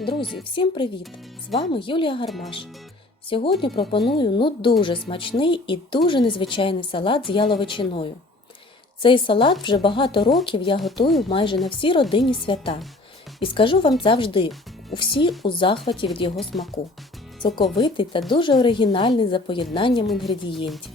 Друзі, всім привіт! З вами Юлія Гармаш. Сьогодні пропоную ну дуже смачний і дуже незвичайний салат з яловичиною. Цей салат вже багато років я готую майже на всі родинні свята. І скажу вам завжди, усі у захваті від його смаку. Соковитий та дуже оригінальний за поєднанням інгредієнтів.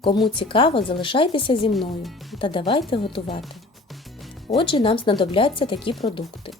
Кому цікаво, залишайтеся зі мною та давайте готувати. Отже, нам знадобляться такі продукти: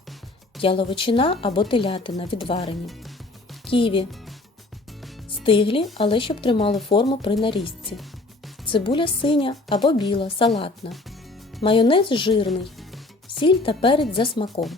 яловичина або телятина відварені, ківі, стиглі, але щоб тримали форму при нарізці, цибуля синя або біла, салатна, майонез жирний, сіль та перець за смаком.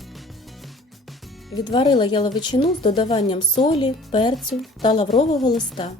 Відварила яловичину з додаванням солі, перцю та лаврового листа.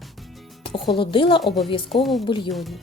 Охолодила обов'язково в бульйоні.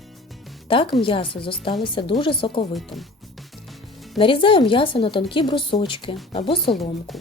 Так м'ясо зосталося дуже соковитим. Нарізаю м'ясо на тонкі брусочки або соломку.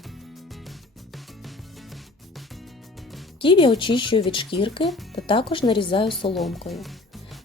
Ківі очищую від шкірки та також нарізаю соломкою.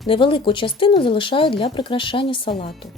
Невелику частину залишаю для прикрашання салату.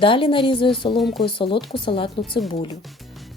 Далі нарізую соломкою солодку салатну цибулю.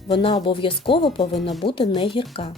Вона обов'язково повинна бути не гірка.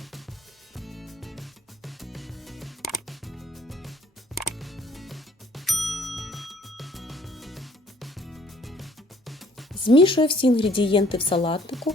Змішую всі інгредієнти в салатнику,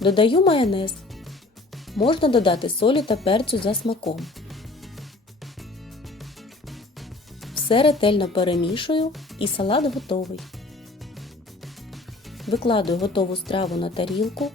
додаю майонез. Можна додати солі та перцю за смаком. Все ретельно перемішую і салат готовий. Викладаю готову страву на тарілку,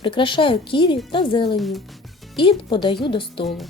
прикрашаю ківі та зеленню і подаю до столу.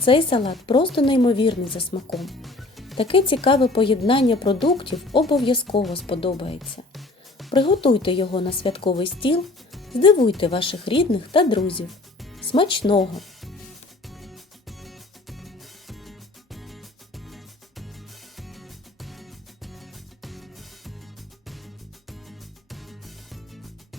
Цей салат просто неймовірний за смаком. Таке цікаве поєднання продуктів обов'язково сподобається. Приготуйте його на святковий стіл, здивуйте ваших рідних та друзів. Смачного!